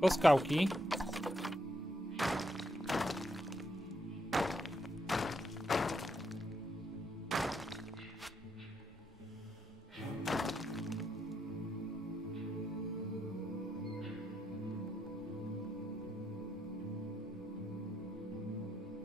Do skałki.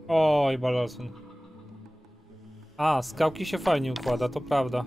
Oj, balasun. A, skałki się fajnie układa, to prawda.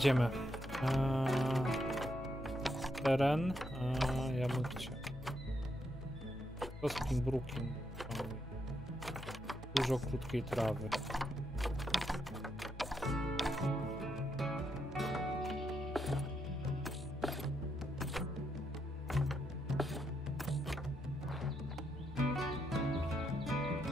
Jedziemy. Eee, teren. Eee, ja bym chciał. To z Kimbrukiem. Dużo krótkiej trawy.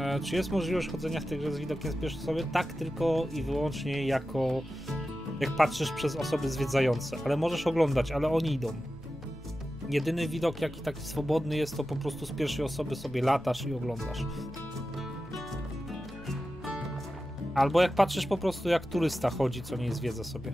E, Czy jest możliwość chodzenia w tej grze z widokiem z pierwszej osoby? Tak, tylko i wyłącznie jako jak patrzysz przez osoby zwiedzające, ale możesz oglądać, ale oni idą. Jedyny widok, jaki taki swobodny jest, to po prostu z pierwszej osoby sobie latasz i oglądasz. Albo jak patrzysz po prostu jak turysta chodzi, co nie zwiedza sobie.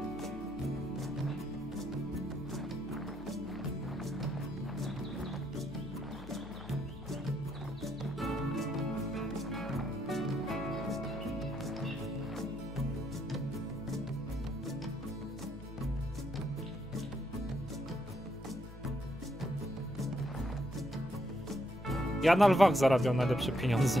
Ja na lwach zarabiam najlepsze pieniądze.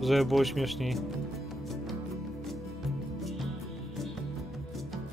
Żeby było śmieszniej.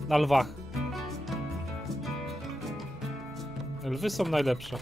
Na lwach. Lwy są najlepsze.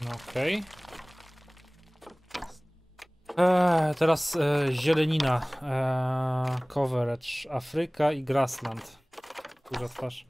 No okej. Eee, teraz e, zielenina. Eee, coverage. Afryka i grassland. Duża twarz.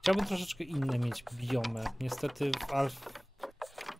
Chciałbym troszeczkę inne mieć biomy. Niestety w alf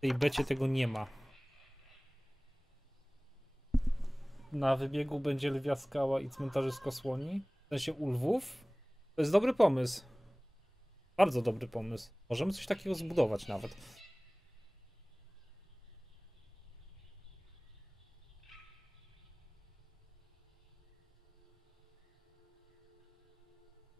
tej becie tego nie ma. Na wybiegu będzie lwia skała i cmentarzysko słoni. W sensie u lwów. To jest dobry pomysł. Bardzo dobry pomysł. Możemy coś takiego zbudować nawet.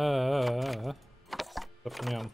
Eee. Zapomniałem.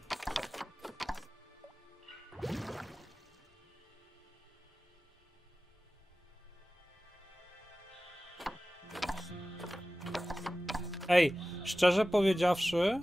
Ej, szczerze powiedziawszy.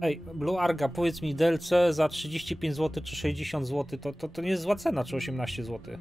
Ej, Blue Arga, powiedz mi DLC za 35 zł czy 60 zł, to, to, to nie jest zła cena, czy 18 zł.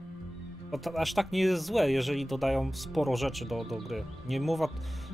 To, aż tak nie jest złe, jeżeli dodają sporo rzeczy do, do gry. Nie mowa.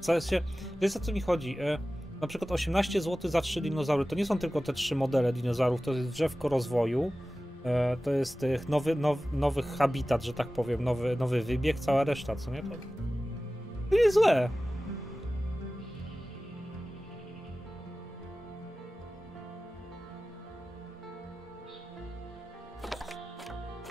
Co się. Wiesz o co mi chodzi? E, na przykład 18 zł za 3 dinozaury. To nie są tylko te trzy modele dinozaurów, to jest drzewko rozwoju. E, to jest tych nowy, now, nowy habitat, że tak powiem, nowy, nowy wybieg, cała reszta, co nie? To, to nie jest złe.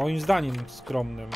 Moim zdaniem skromnym.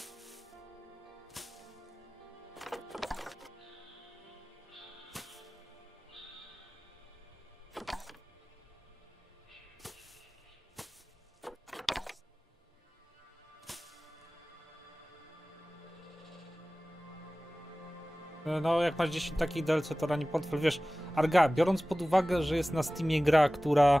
No, jak masz 10 takich DLC, to rani portfel, wiesz, Arga, biorąc pod uwagę, że jest na Steamie gra, która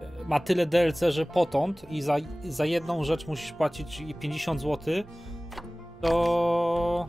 e, ma tyle DLC, że potąd i za, za jedną rzecz musisz płacić 50 zł, to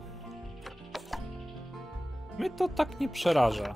mnie to tak nie przeraża.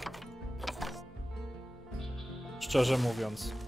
Szczerze mówiąc.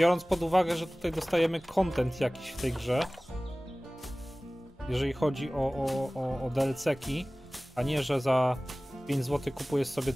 Biorąc pod uwagę, że tutaj dostajemy content jakiś w tej grze, jeżeli chodzi o, o, o, o DLC-ki, a nie, że za 5 zł kupujesz sobie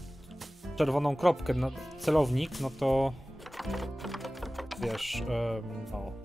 czerwoną kropkę na celownik, no to wiesz, no.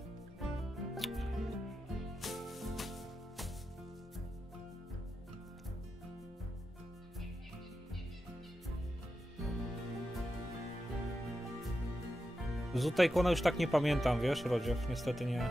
Z Tycoona już tak nie pamiętam, wiesz, Rodziew, niestety nie.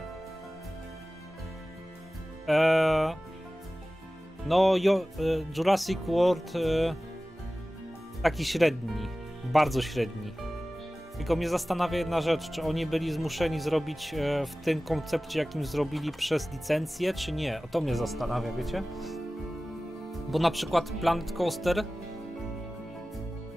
Eee, no, jo, e, Jurassic World e, taki średni, bardzo średni. Tylko mnie zastanawia jedna rzecz, czy oni byli zmuszeni zrobić e, w tym koncepcie, jakim zrobili przez licencję, czy nie? O to mnie zastanawia, wiecie? Bo na przykład Planet Coaster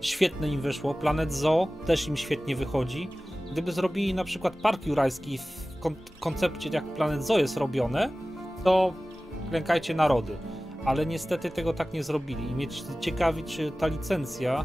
świetnie im wyszło, Planet Zoo też im świetnie wychodzi. Gdyby zrobili na przykład park jurajski w kon koncepcie jak Planet Zoo jest robione, to klękajcie narody. Ale niestety tego tak nie zrobili. I mnie ciekawi, czy ta licencja,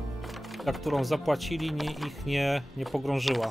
za którą zapłacili, nie, ich nie, nie pogrążyła.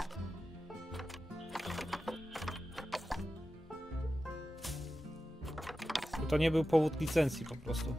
To nie był powód licencji po prostu.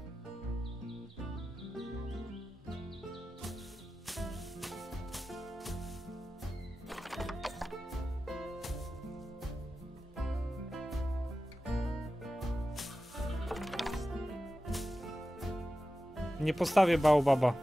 Postawię Baobaba.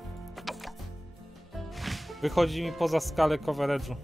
Wychodzi mi poza skalę coverage'u.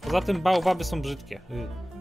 Poza tym Baobaby są brzydkie. Y.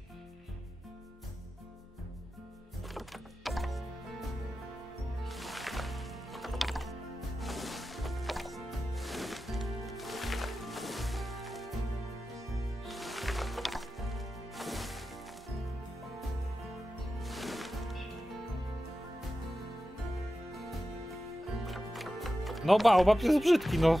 No baobab jest brzydki, no.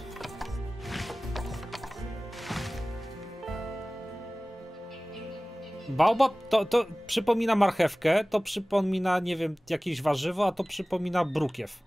Baobab to, to przypomina marchewkę, to przypomina, nie wiem, jakieś warzywo, a to przypomina brukiew.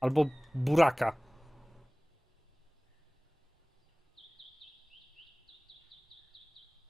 Albo buraka.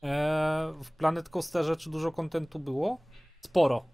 Eee, w Planet Coasterze czy dużo kontentu było? Sporo.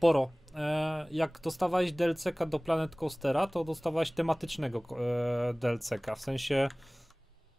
Sporo. E, jak dostawałeś DLC-ka do Planet Coastera, to dostawałeś tematycznego e, DLC-ka, w sensie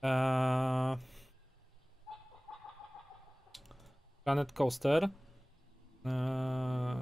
e, Planet Coaster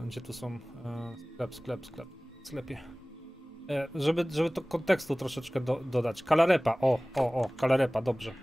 gdzie tu są sklep, sklep, sklep, sklepie żeby, żeby to kontekstu troszeczkę do, dodać. Kalarepa, o, o, o, kalarepa, dobrze.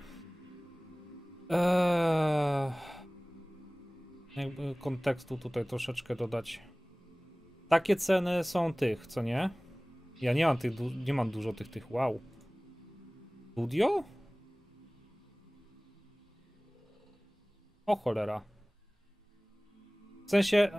Eee, jakby kontekstu tutaj troszeczkę dodać. Takie ceny są tych, co nie? Ja nie mam tych, nie mam dużo tych, tych, wow. Studio? O cholera. W sensie,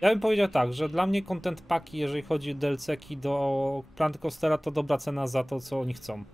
ja bym powiedział tak, że dla mnie content paki, jeżeli chodzi o DLC-ki do Plant Coastera, to dobra cena za to, co oni chcą.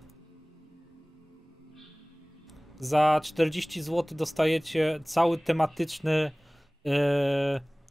Za 40 zł dostajecie cały tematyczny yy,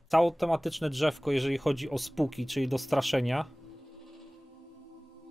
całe tematyczne drzewko, jeżeli chodzi o spółki, czyli do straszenia.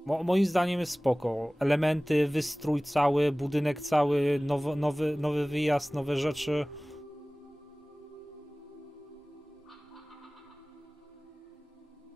Mo moim zdaniem jest spoko. Elementy, wystrój cały, budynek cały, nowy, nowy, nowy wyjazd, nowe rzeczy.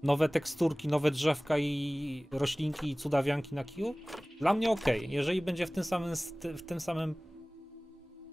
Nowe teksturki, nowe drzewka i roślinki i cudawianki na kiju. Dla mnie ok. Jeżeli będzie w tym samym, w tym samym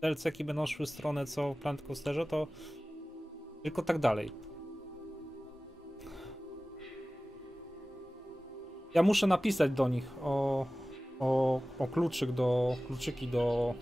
DLC-ki będą szły stronę co Plant Coasterze, to tylko tak dalej. Ja muszę napisać do nich o, o, o kluczyk do, kluczyki do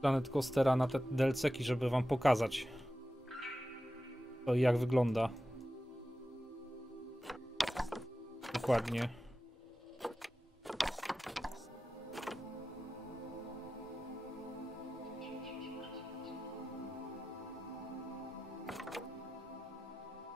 Planet Coastera na te DLC-ki, żeby wam pokazać to jak wygląda. Dokładnie.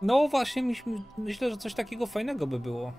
No właśnie, myślę, że coś takiego fajnego by było.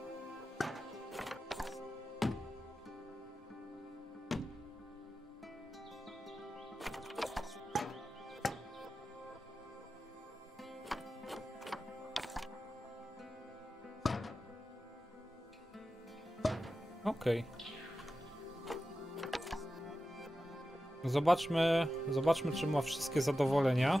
Zobaczmy, zobaczmy, czy ma wszystkie zadowolenia.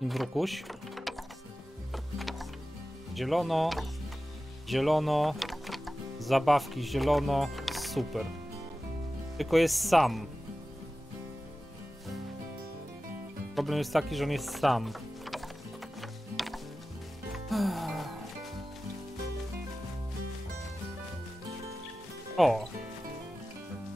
Imbrukuś. Zielono, zielono, zabawki zielono, super. Tylko jest sam. Problem jest taki, że on jest sam.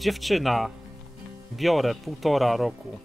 Dziewczyna. Biorę półtora roku.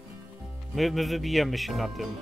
My, my wybijemy się na tym.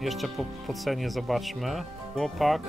Jeszcze po, po cenie zobaczmy. Chłopak.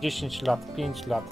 10 lat, 5 lat.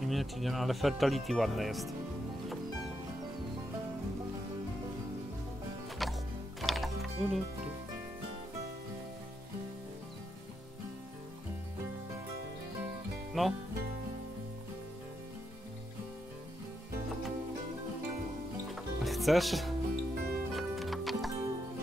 Immunity, ale fertility ładne jest. No. Chcesz?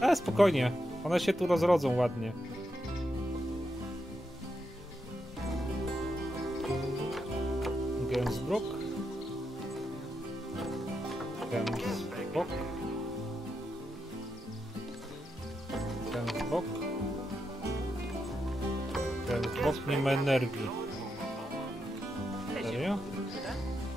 E, spokojnie. One się tu rozrodzą ładnie.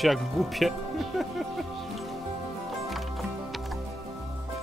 Się jak głupie.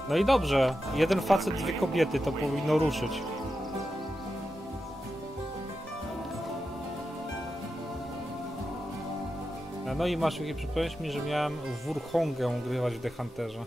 No i dobrze. Jeden facet, dwie kobiety to powinno ruszyć. No i masz takie przypomnieć mi, że miałem Wurhongę grywać w The Hunterze.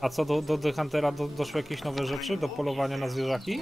A co do, do The Huntera do, doszły jakieś nowe rzeczy do polowania na zwierzaki?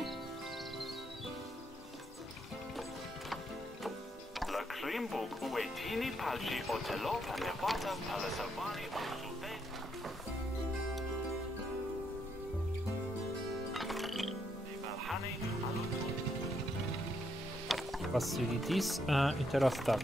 Teraz tak.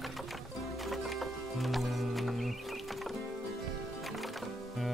Mm. E,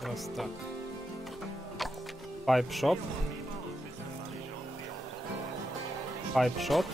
teraz tak. Pipe shop. Pipe shop.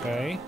Okay.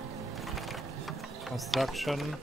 Construction.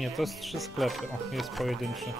Nie, to jest trzy sklepy. O, jest pojedynczy.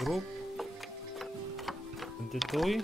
Grup. Edytuj.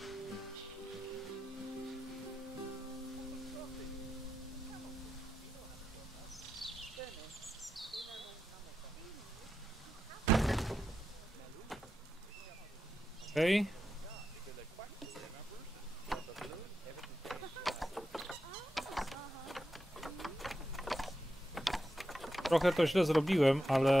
Trochę to źle zrobiłem, ale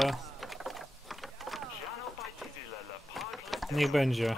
niech będzie.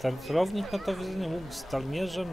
Ten celownik notowizyjny łuk z talmierzem,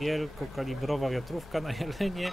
wielkokalibrowa wiatrówka na Jelenie,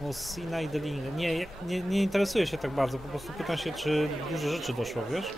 Mossina i Delinga. Nie, nie, nie interesuję się tak bardzo, po prostu pytam się, czy dużo rzeczy doszło, wiesz?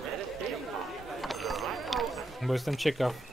Bo jestem ciekaw.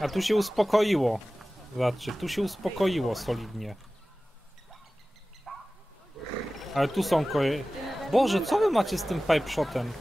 A tu się uspokoiło. Zobaczcie, tu się uspokoiło solidnie. Ale tu są koje... Boże, co wy macie z tym pipe shotem?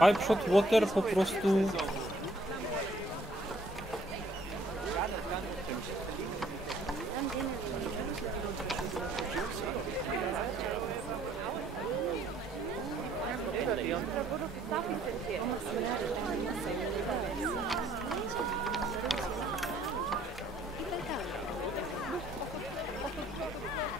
Pipe shot water po prostu...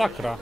Masakra.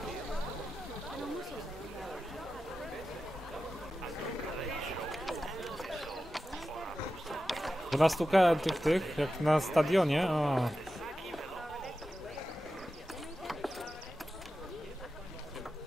Bo nastukałem tych, tych, jak na stadionie. O.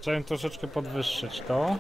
Chciałem troszeczkę podwyższyć to.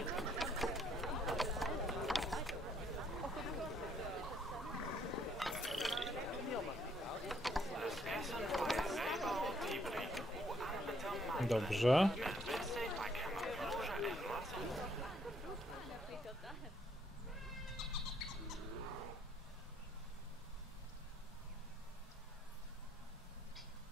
Dobrze.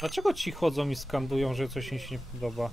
Dlaczego ci chodzą i skandują, że coś im się nie podoba?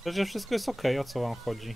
Przecież wszystko jest ok, o co wam chodzi?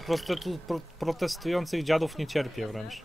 Tu pro, protestujących dziadów nie cierpię wręcz.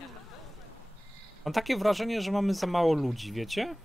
Mam takie wrażenie, że mamy za mało ludzi, wiecie?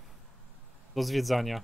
Do zwiedzania.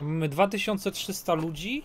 Mamy 2300 ludzi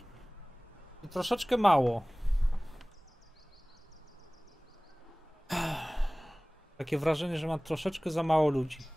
i troszeczkę mało. Takie wrażenie, że mam troszeczkę za mało ludzi.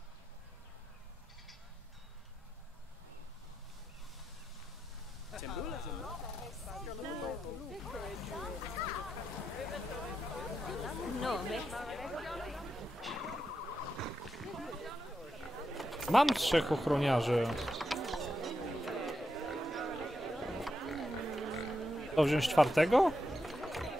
Trzech ochroniarzy. To wziąć czwartego?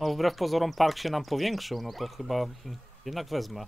No wbrew pozorom park się nam powiększył, no to chyba jednak wezmę.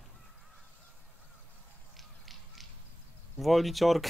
Wolić ork.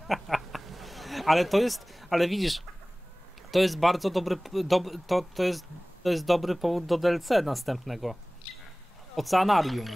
ale to jest, ale widzisz, to jest bardzo dobry, dob, to, to, jest, to jest dobry powód do DLC następnego. Oceanarium.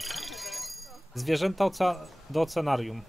Zwierzęta do oceanarium.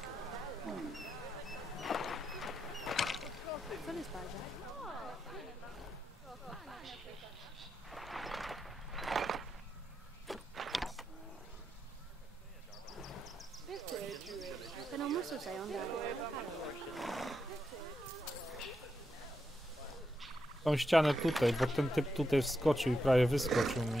Ścianę tutaj, bo ten typ tutaj wskoczył i prawie wyskoczył mi.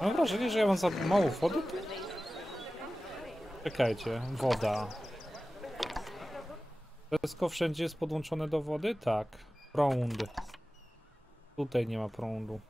Mam wrażenie, że ja mam za mało wody tu? Czekajcie, woda. Wszystko wszędzie jest podłączone do wody? Tak. Prąd. Tutaj nie ma prądu.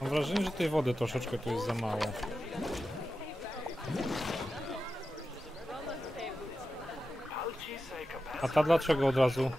Mam wrażenie, że tej wody troszeczkę tu jest za mało. A ta dlaczego od razu?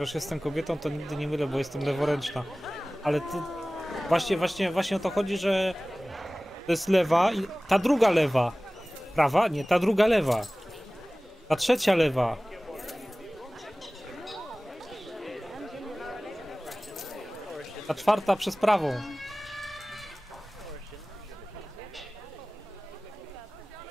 Już jestem kobietą, to nigdy nie mylę, bo jestem leworęczna. Ale ty... Właśnie, właśnie, właśnie o to chodzi, że to jest lewa i ta druga lewa. Prawa? Nie, ta druga lewa. Ta trzecia lewa. Ta czwarta przez prawą.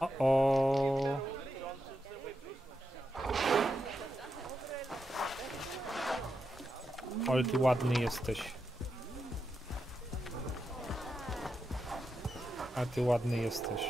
O, o. Ale ty ładny jesteś. A ty ładny jesteś.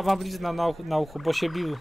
Ta, ma blizna na, na uchu, bo się bił.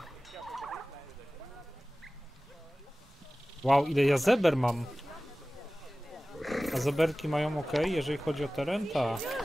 Wow, ile ja zeber mam. A zeberki mają ok, jeżeli chodzi o teren? Tak.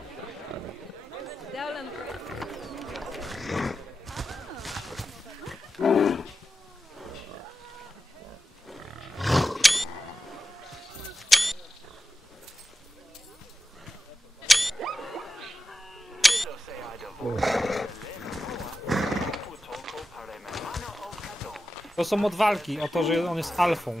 Są od walki, o to, że on jest alfą.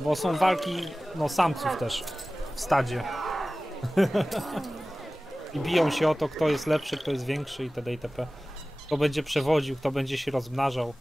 Bo są walki, no, samców też w stadzie. I biją się o to, kto jest lepszy, kto jest większy itd. itp. Kto będzie przewodził, kto będzie się rozmnażał.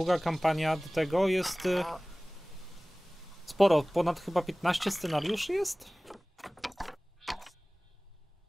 Długa kampania do tego jest y, sporo, ponad chyba 15 scenariuszy jest.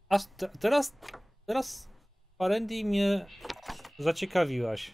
A te, teraz, teraz Parendi mnie zaciekawiłaś.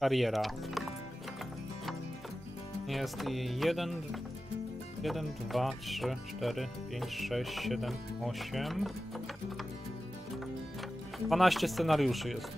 Kariera. Jest jeden, 1, 2, 3, 4, 5, 6, 7, 8. 12 scenariuszy jest.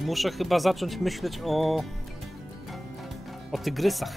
Muszę chyba zacząć myśleć o o tygrysach.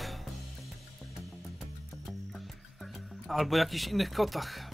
Albo jakichś innych kotach.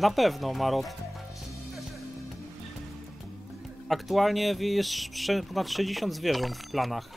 Na pewno, Marot. Aktualnie jest ponad 60 zwierząt w planach.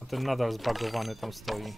A ten nadal zbagowany tam stoi.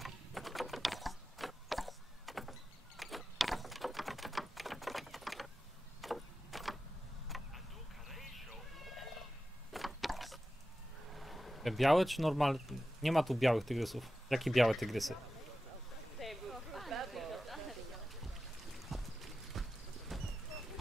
Białe czy normalne? Nie ma tu białych tygrysów. Jakie białe tygrysy?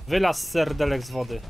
Wylas serdelek z wody.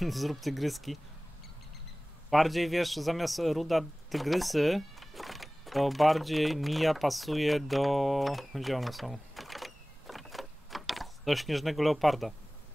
Zrób tygryski. Bardziej wiesz, zamiast ruda tygrysy, to bardziej mija pasuje do... Gdzie one są? Do śnieżnego leoparda.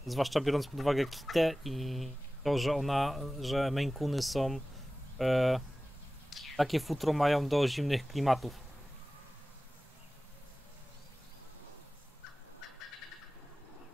Zwłaszcza biorąc pod uwagę kitę i to, że ona, że Maine są e, takie futro mają do zimnych klimatów.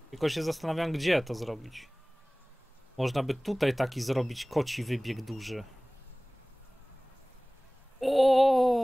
Tylko się zastanawiam, gdzie to zrobić. Można by tutaj taki zrobić koci wybieg duży. O!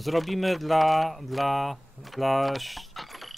Zrobimy dla dla dla ś-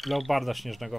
leoparda śnieżnego.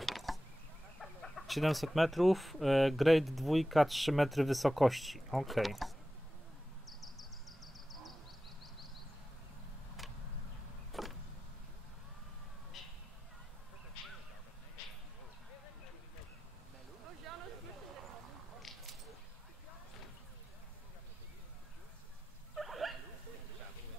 700 metrów, e, grade 2, 3 metry wysokości. Okej.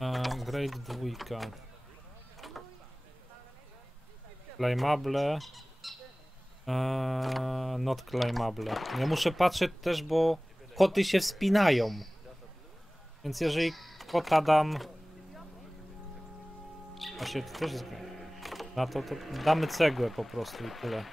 E, grade 2. Claimable. Eee, not claimable. Ja muszę patrzeć też, bo koty się wspinają. Więc jeżeli kota dam... Się to też jest... Na to, to damy cegłę po prostu i tyle.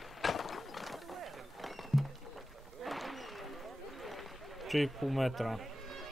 3,5 metra.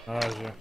Na razie.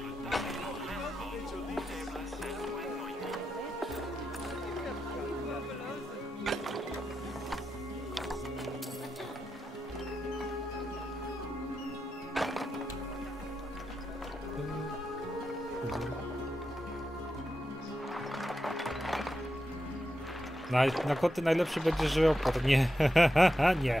Na, koty najlepszy będzie żyłopor. Nie, nie.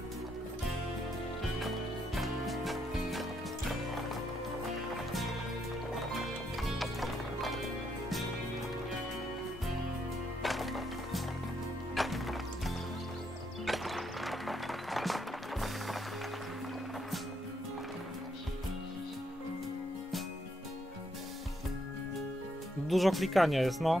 Dużo klikania jest, no.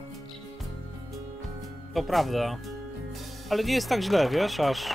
To prawda. Ale nie jest tak źle, wiesz, aż.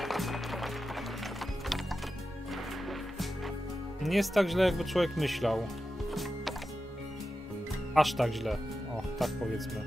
Nie jest tak źle, jakby człowiek myślał. Aż tak źle. O, tak powiedzmy.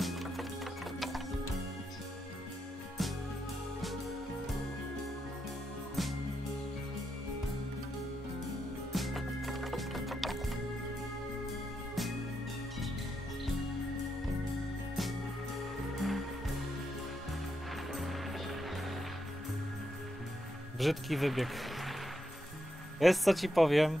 Co ci powiem.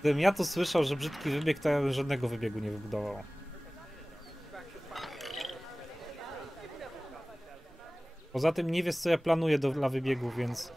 Gdybym ja tu słyszał, że brzydki wybieg, to ja bym żadnego wybiegu nie wybudował. Poza tym nie wiesz co ja planuję do, dla wybiegu, więc...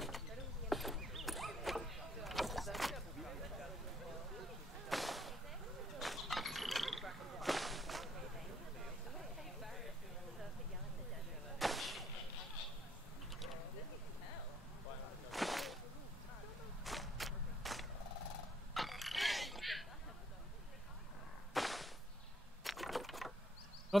No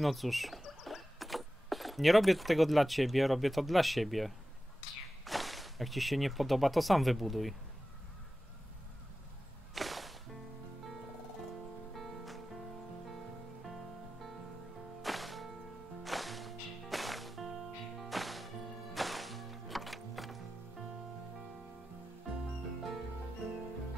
no cóż. Nie robię tego dla ciebie, robię to dla siebie. Jak ci się nie podoba, to sam wybuduj.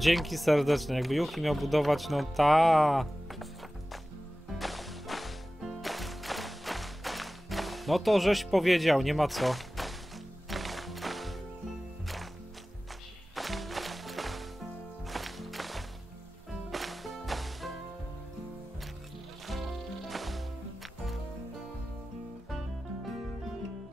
Dzięki serdecznie. Jakby Yuki miał budować, no ta. No to żeś powiedział, nie ma co.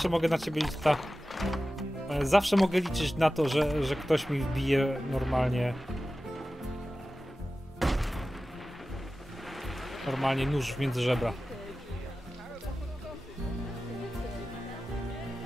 Zawsze mogę na ciebie liczyć. Ta... e, Zawsze mogę liczyć na to, że, że ktoś mi wbije normalnie. Normalnie nóż między żebra.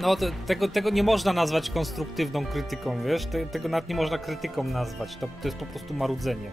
No, te, tego, tego nie można nazwać konstruktywną krytyką, wiesz? Te, tego nawet nie można krytyką nazwać. To, to jest po prostu marudzenie.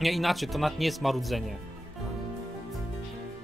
Nie inaczej, to nawet nie jest marudzenie.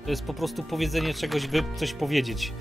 To jest po prostu powiedzenie czegoś, by coś powiedzieć.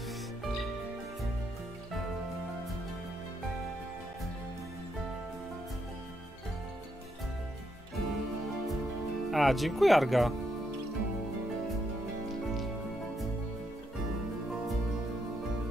A, dziękuję, Arga.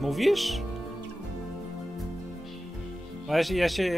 Mówisz? No ja się, ja się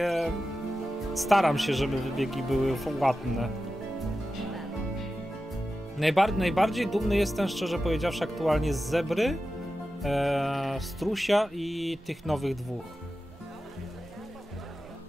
staram się, żeby wybiegi były ładne. Najbar najbardziej dumny jestem, szczerze powiedziawszy, aktualnie z zebry, e, strusia i tych nowych dwóch.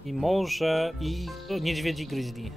I może i niedźwiedzi grizzly.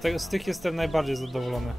Tego, z tych jestem najbardziej zadowolony.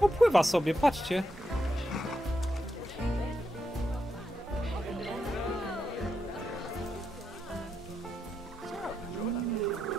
Popływa sobie, patrzcie.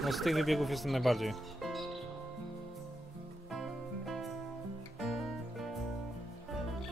No z tych wybiegów jestem najbardziej.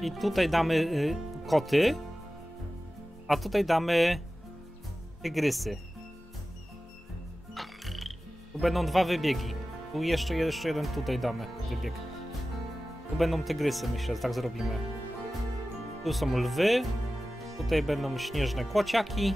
I tutaj damy y, koty, a tutaj damy tygrysy. Tu będą dwa wybiegi. Tu jeszcze, jeszcze jeden tutaj damy wybieg. Tu będą tygrysy, myślę, że tak zrobimy. Tu są lwy. Tutaj będą śnieżne kłociaki.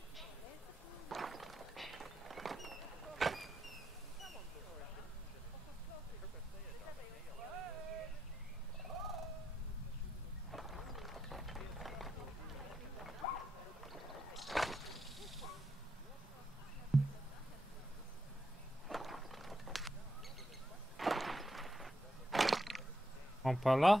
Opala.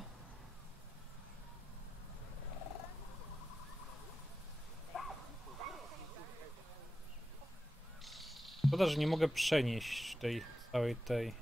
Szkoda, że nie mogę przenieść tej całej tej.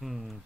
Hmm.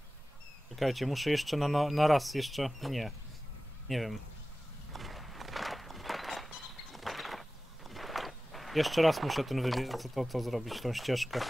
Czekajcie, muszę jeszcze na, na, na raz jeszcze... Nie. Nie wiem. Jeszcze raz muszę ten wybie... To, to, to zrobić, tą ścieżkę.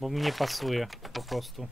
Bo mi nie pasuje po prostu.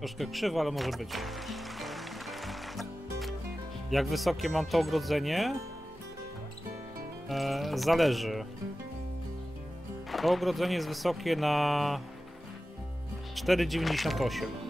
Troszkę krzywo, ale może być. Jak wysokie mam to ogrodzenie? E, zależy. To ogrodzenie jest wysokie na 4,98.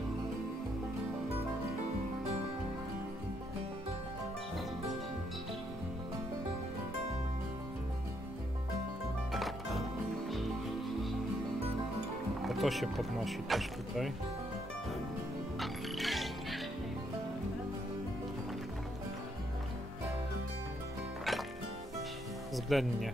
Względnie.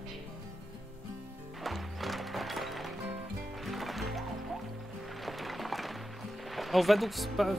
No, według,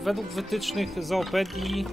według wytycznych zoopedii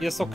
jest ok.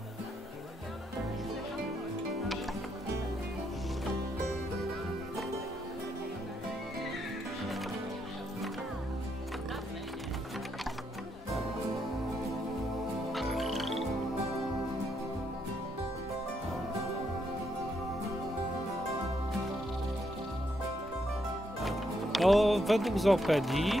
Według zoopedii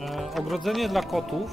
e, ogrodzenie dla kotów,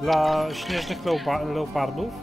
dla śnieżnych leopa leopardów,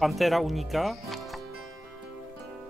Pantera unika,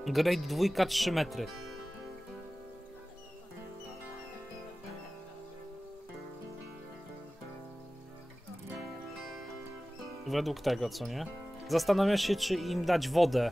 grade 2 3 metry. Według tego, co nie? Zastanawiam się, czy im dać wodę,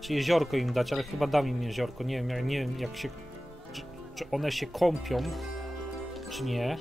czy jeziorko im dać, ale chyba dam im jeziorko. Nie wiem, nie wiem jak się czy, one się kąpią, czy nie.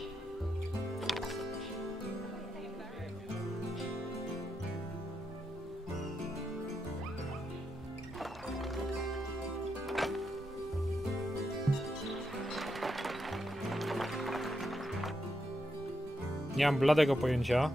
Nie mam bladego pojęcia.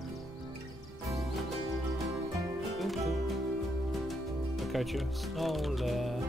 Czekajcie. Snowle.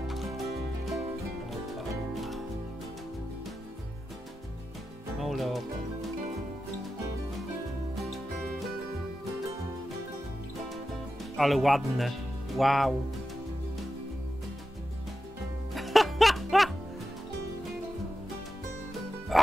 Ale ładne. Wow.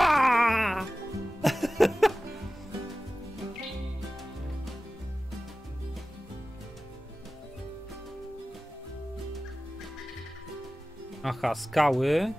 Aha, skały.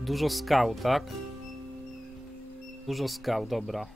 Dużo skał, tak? Dużo skał, dobra.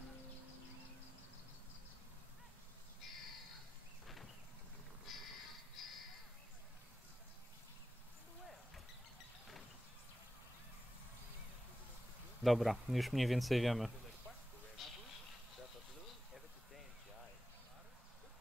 Dobra, już mniej więcej wiemy.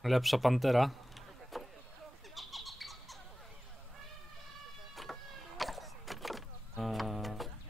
Lepsza pantera.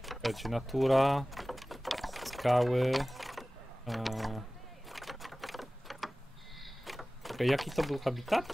Czekajcie, natura, skały. Eee. Czekaj, jaki to był habitat?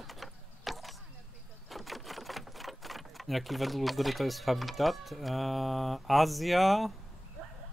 Jaki według gry to jest habitat? Eee, Azja.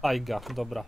Tajga, dobra.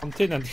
Kontynent.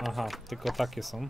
Aha, tylko takie są.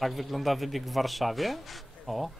Tak wygląda wybieg w Warszawie? O,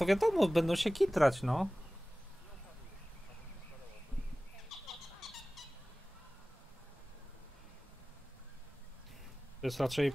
to wiadomo, będą się kitrać, no. To jest raczej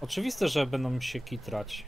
oczywiste, że będą się kitrać.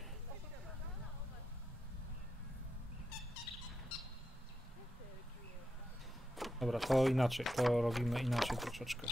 Dobra, to inaczej, to robimy inaczej troszeczkę.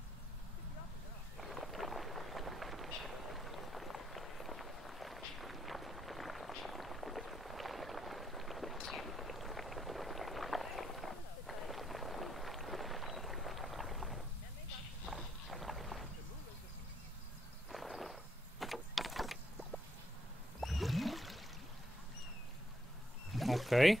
Okej.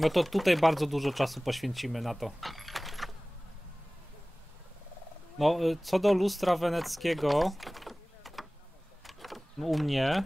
No to tutaj bardzo dużo czasu poświęcimy na to. No, y, co do lustra weneckiego, no, u mnie.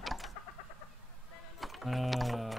Eee,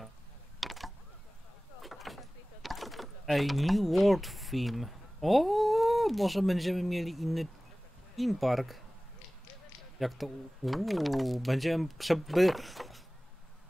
a new world theme. O, może będziemy mieli inny theme park. Jak to? Uuu, będziemy.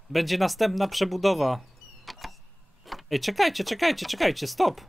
Będzie następna przebudowa. Ej, czekajcie, czekajcie, czekajcie, stop.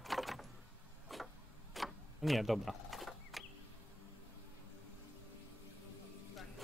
Nie, dobra.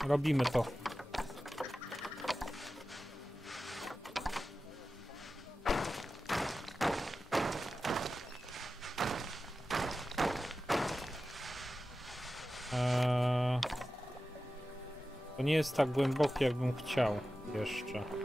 Robimy to. Eee... To nie jest tak głębokie, jakbym chciał jeszcze.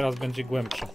Teraz będzie głębsze.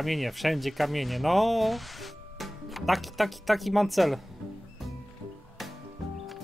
Kamienie, wszędzie kamienie, no. Taki, taki, taki mam cel.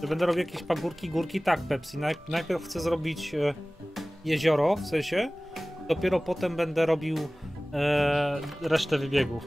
Czy będę robił jakieś pagórki, górki? Tak, Pepsi. Najp najpierw chcę zrobić e, jezioro, w sensie. Dopiero potem będę robił e, resztę wybiegu.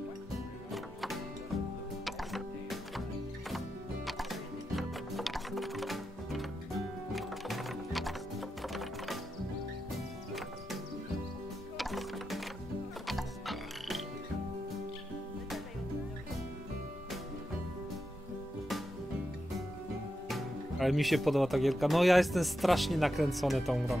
Się podoba ta gierka. No ja jestem strasznie nakręcony tą grą.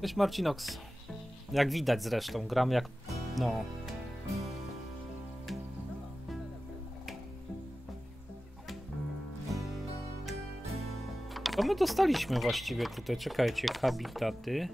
Cześć Marcinox. Jak widać zresztą, gram jak... no... Co my dostaliśmy właściwie tutaj? Czekajcie, habitaty.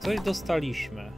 Coś dostaliśmy.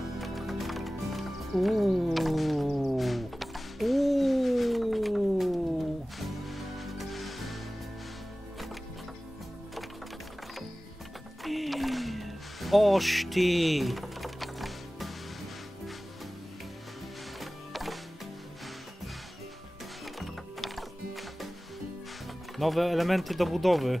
Nowe elementy do budowy.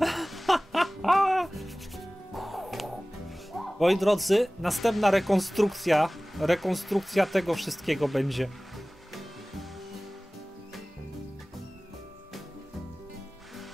Moi drodzy, następna rekonstrukcja, rekonstrukcja tego wszystkiego będzie.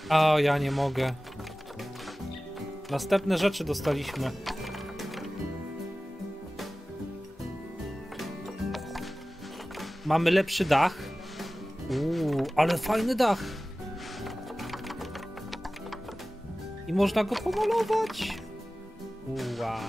A, ja nie mogę. Następne rzeczy dostaliśmy. Mamy lepszy dach. Ale fajny dach. I można go pomalować. Uła.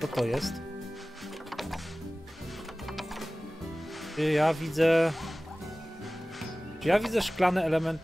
Co to jest? Czy ja widzę... Czy ja widzę szklany element...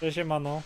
Cześć, mano.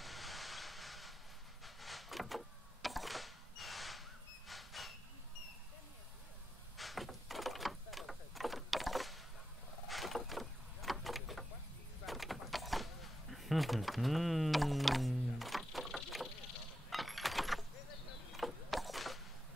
Hmm.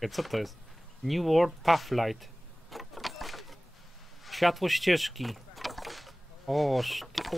Czekaj, Co to jest? New World Pathlight. Światło ścieżki. O, szty... o.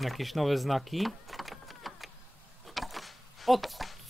Jakieś nowe znaki.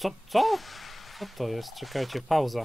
Co, co? Co to jest? Czekajcie, pauza.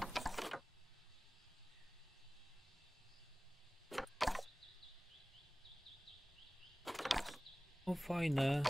O, fajne.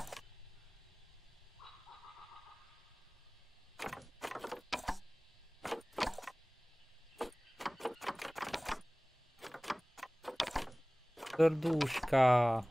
Serduszka.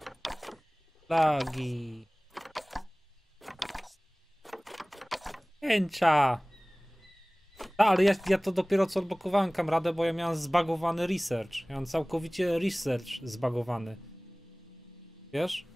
Flagi. Pięcia. A, ale ja, ja to dopiero co odblokowałem kamradę, bo ja miałem zbagowany research. Ja całkowicie research zbagowany. Wiesz?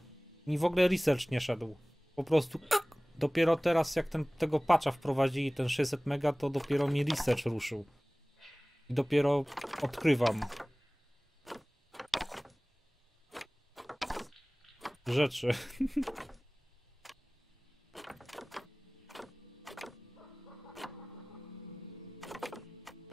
Mi w ogóle research nie szedł. Po prostu dopiero teraz jak ten, tego patcha wprowadzili, ten 600 mega, to dopiero mi research ruszył. I dopiero odkrywam. Rzeczy.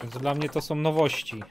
Więc dla mnie to są nowości.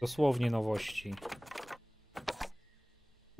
Dosłownie nowości.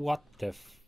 What the f...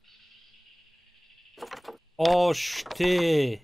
Oż ty!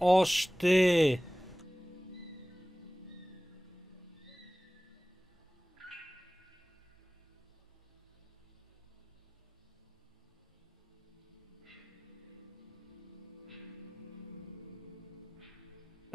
Oż ty!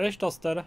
Cześć, toster.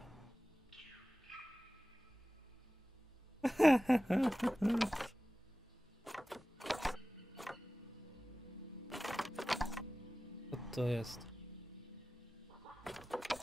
Co to jest?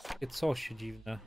Takie coś dziwne.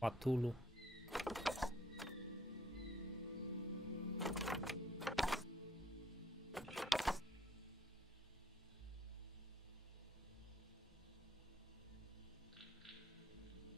Matulu.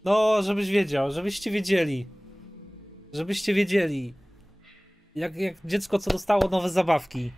No, żebyś wiedział, żebyście wiedzieli. Żebyście wiedzieli. Jak, jak dziecko, co dostało nowe zabawki.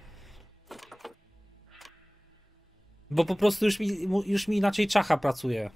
Bo po prostu już mi, już mi inaczej czacha pracuje.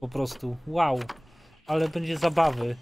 Po prostu. Wow. Ale będzie zabawy.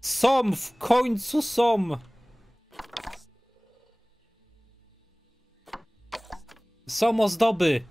Są! W końcu są! Są ozdoby!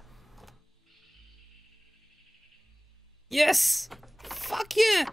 Yes! Fuck yeah!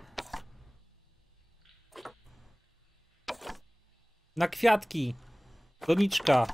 Na kwiatki. Doniczka.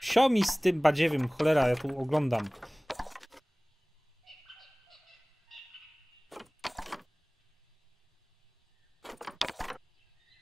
Siomi z tym badziewym, cholera, ja tu oglądam.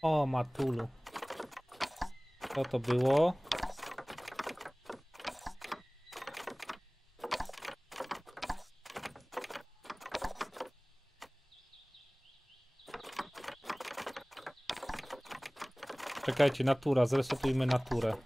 O, Matulu. Co to było? Czekajcie, natura, zresetujmy naturę.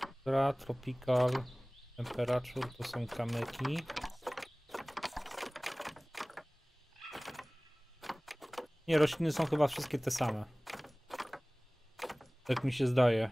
Natura, tropical, temperature, to są kamyki. Nie, rośliny są chyba wszystkie te same. Tak mi się zdaje.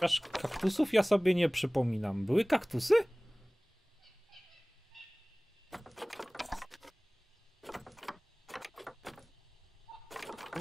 Aż kaktusów ja sobie nie przypominam. Były kaktusy?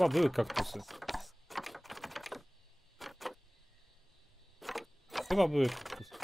Chyba były kaktusy. Chyba były kaktusy.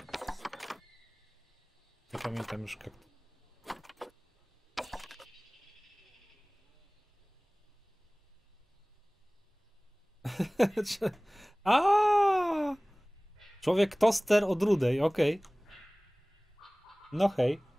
Nie pamiętam już kaktusy. A! Człowiek toster od rudej, okej. No hej.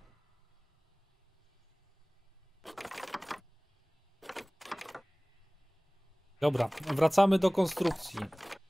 Dobra, wracamy do konstrukcji.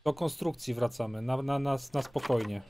Do konstrukcji wracamy, na, na, na, na spokojnie.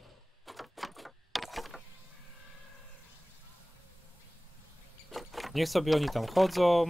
Niech sobie oni tam chodzą.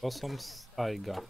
To są stajga.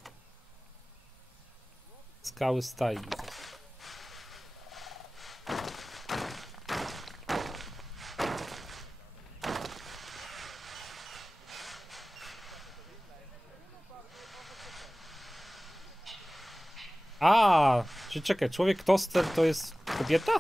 Skały stajgi. A, czy czekaj, człowiek toster to jest kobieta?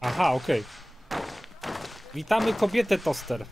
Aha, okej. Witamy kobietę toster.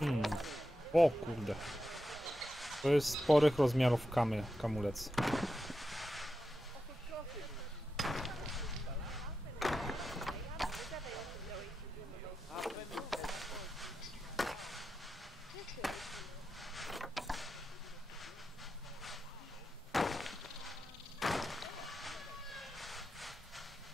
Hmm. O kurde. To jest sporych rozmiarów kamy, kamulec.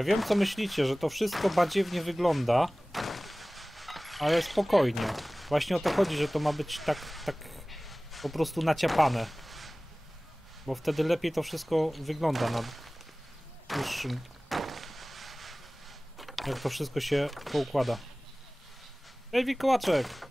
Ja wiem co myślicie, że to wszystko badziewnie wygląda, ale spokojnie. Właśnie o to chodzi, że to ma być tak, tak po prostu naciapane. Bo wtedy lepiej to wszystko wygląda na dłuższym. Jak to wszystko się poukłada. Ej, Wikołaczek!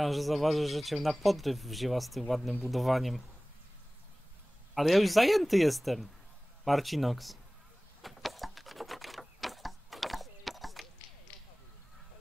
Myślałem, że zauważysz, że cię na podryw wzięła z tym ładnym budowaniem. Ale ja już zajęty jestem. Marcinox.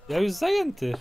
Ja już zajęty.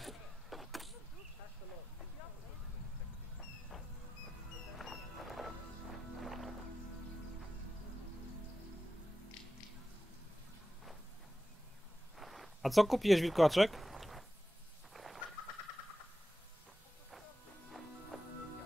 A co kupiłeś, wilkołaczek?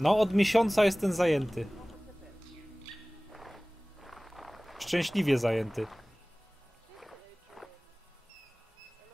No, od miesiąca jestem zajęty. Szczęśliwie zajęty.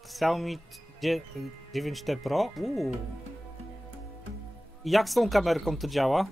Xiaomi dzie- 9T Pro? Uuu. Jak z tą kamerką to działa?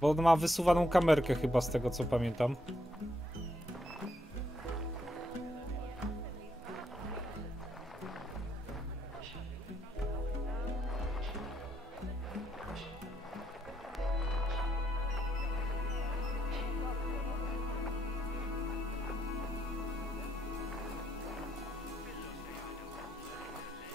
Bo on ma wysuwaną kamerkę chyba z tego co pamiętam.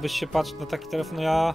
Babyś się patrz na taki telefon, ja...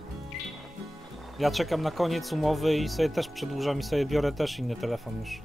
Ja czekam na koniec umowy i sobie też przedłużam i sobie biorę też inny telefon już.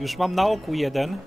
Już mam na oku jeden.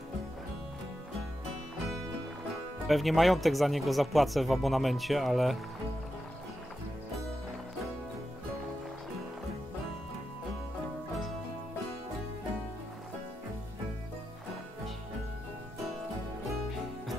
Pewnie majątek za niego zapłacę w abonamencie, ale...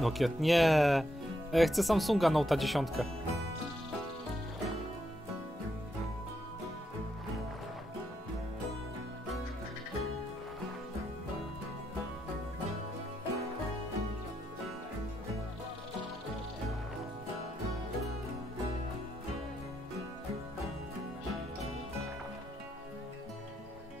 Nokia, nie. E, Chcę Samsunga Note 10.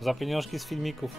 Za pieniążki z filmików.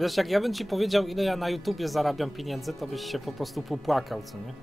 Wiesz, jak ja bym ci powiedział, ile ja na YouTubie zarabiam pieniędzy, to byś się po prostu popłakał, co nie?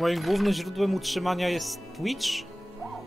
Moim głównym źródłem utrzymania jest Twitch,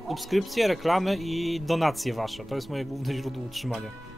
subskrypcje, reklamy i donacje wasze. To jest moje główne źródło utrzymania.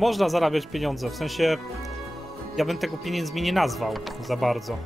Można zarabiać pieniądze, w sensie ja bym tego pieniędzmi nie nazwał za bardzo.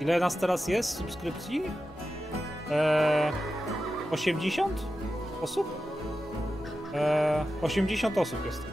Ile nas teraz jest subskrypcji? Eee, 80 osób? Eee, 80 osób jest.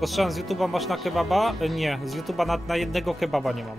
Postrzegam z YouTube'a masz na kebaba? E, nie, z YouTube'a na, na jednego kebaba nie mam.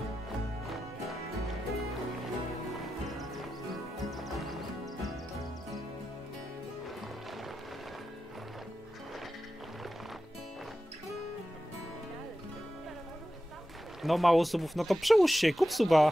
No mało subów, no to przełóż się, kup suba.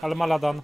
Ale maladan.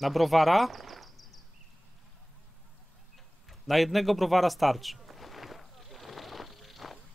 Na browara? Na jednego browara starczy.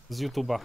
Z YouTube'a.